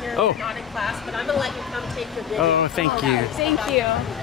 guys out Oh. not in class, but I'm gonna let you come take your video. Oh, thank you. Thank you.